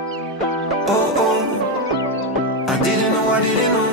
Oh, oh. I didn't know, I didn't know.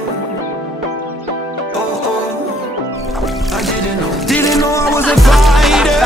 Oh, oh. I didn't know. Didn't know I was a fighter.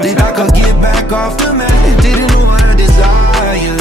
That I could get back off the mat. Didn't know I had desire.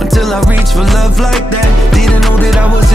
Until I reached for love like that. Didn't know that I was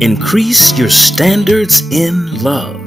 Increase your standards in love.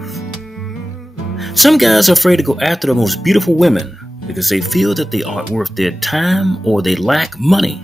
Some guys are afraid to go after the most beautiful women because they feel that they aren't worth their time or they lack money.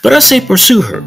But I say pursue her.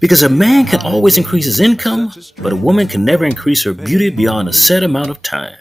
Because a man can always increase his income, but a woman can never increase her beauty beyond a set amount of time.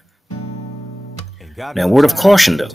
Now, word of caution though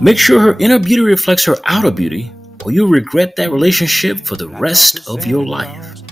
make sure her inner beauty reflects her outer beauty, or you'll regret that relationship for the rest of your life.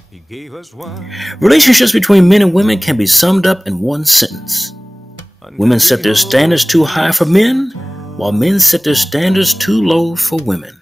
Relationships between men and women can be summed up in one sentence. Women set their standards too high for men, while men set their standards too low for women.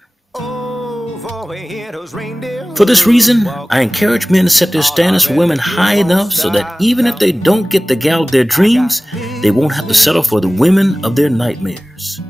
For this reason, I encourage men to set their standards for women high enough so that even if they don't get the gal of their dreams, they won't have to settle for the women of their nightmares.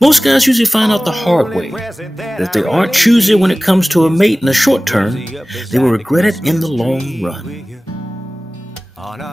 Most guys usually find out the hard way that if they aren't choosy when it comes to a mate in the short term, they will regret it in the long run.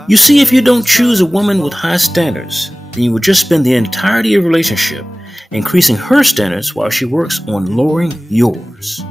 You see, if you don't choose a woman with high standards, then you will just spend the entirety of your relationship increasing her standards while she works on lowering yours.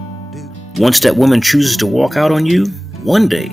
Once that woman chooses to walk out on you, one day,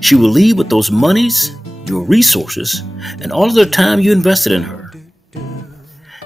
she will leave with those monies, your resources, and all of the time you invested in her.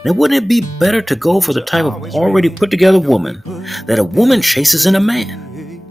Now, wouldn't it be better to go for the type of already put together woman that a woman chases in a man?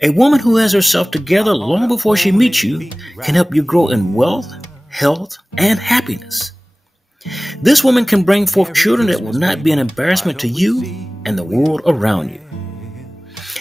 A woman who has herself together long before she meets you can help you grow in wealth, health, and happiness. This woman can bring forth children that will not be an embarrassment to you and the world around you.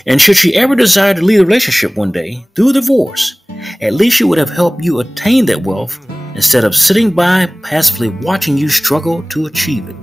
And should she ever desire to leave the relationship one day through divorce, at least she would have helped you attain that wealth instead of sitting by passively watching you struggle to achieve it.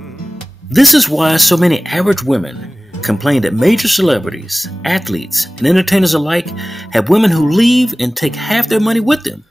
This is why so many average women complain that major celebrities, athletes, and entertainers alike have women who leave and take half their money with them.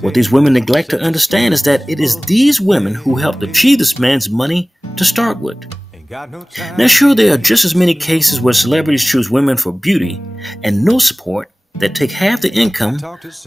What these women neglect to understand is that it is these women who helped achieve this man's money to start with. Now, sure, there are just as many cases where celebrities choose women for beauty and no support that take half the income,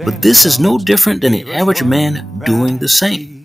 but this is no different than the average man doing the same.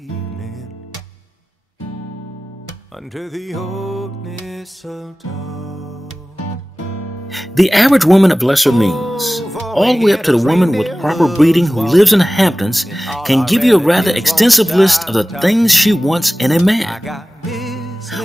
The. Average woman of lesser means, all the way up to the woman with proper breeding who lives in the Hamptons, can give you a rather extensive list of the things she wants in a man.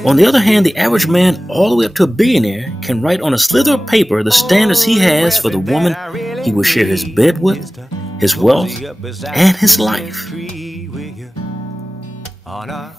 On the other hand, the average man, all the way up to a billionaire, can write on a slither of paper the standards he has for the woman he will share his bed with, his wealth, and his life.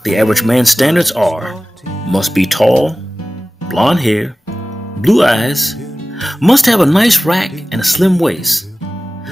The average man's standards are must be tall, blonde hair, blue eyes, must have a nice rack and a slim waist,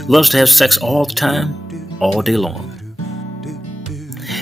loves to have sex all the time, all day long.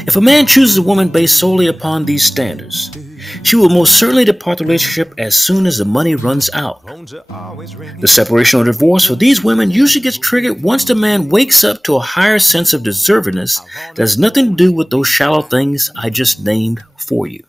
If a man chooses a woman based solely upon these standards, she will most certainly depart the relationship as soon as the money runs out. The separation or divorce for these women usually gets triggered once the man wakes up to a higher sense of deservedness that has nothing to do with those shallow things I just named for you.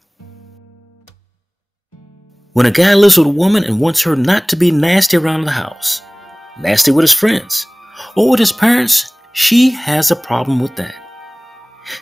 When a guy lives with a woman and wants her not to be nasty around the house, nasty with his friends, or with his parents, she has a problem with that.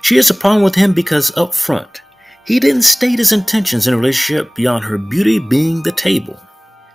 She has a problem with him because up front, he didn't state his intentions in a relationship beyond her beauty being the table.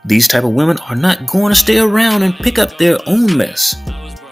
These type of women are not going to stay around and pick up their own mess,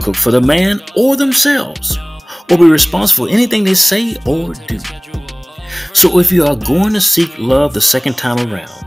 cook for the man or themselves, or be responsible for anything they say or do. So if you are going to seek love the second time around,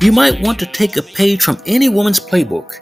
you might want to take a page from any woman's playbook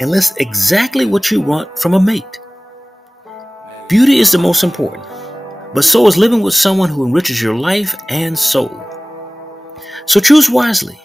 and list exactly what you want from a mate. Beauty is the most important, but so is living with someone who enriches your life and soul. So choose wisely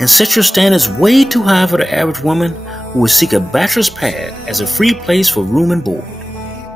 and set your standards way too high for the average woman who will seek a bachelor's pad as a free place for room and board.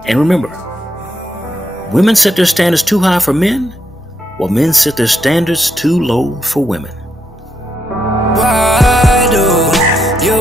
And remember, women set their standards too high for men, while men set their standards too low for women. Why do you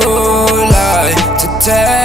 to tell